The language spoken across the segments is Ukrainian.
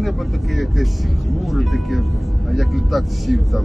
небо таке якесь хмуре, таке, а як літак сів там,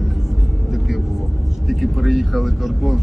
таке було. Тільки переїхали кордон.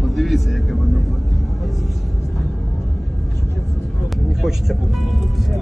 Подивіться, яке воно було. Мені хочеться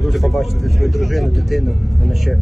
дуже побачити свою дружину, дитину. Вона ще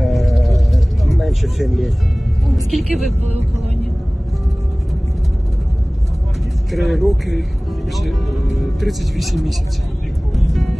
е, менше син є. Скільки ви були у полоні? Три роки е, 38 місяців.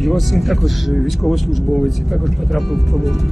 Його син також військовослужбовець, і також потрапив в полон.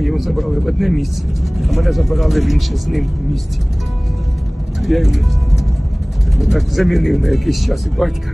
Його забрали в одне місце, а мене забирали в інше з ним місце. Я йому ну, так замінив на якийсь час і батька.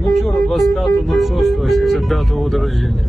Ну, вчора 25.06.65 року рождения.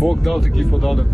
Бог дав такий подарок,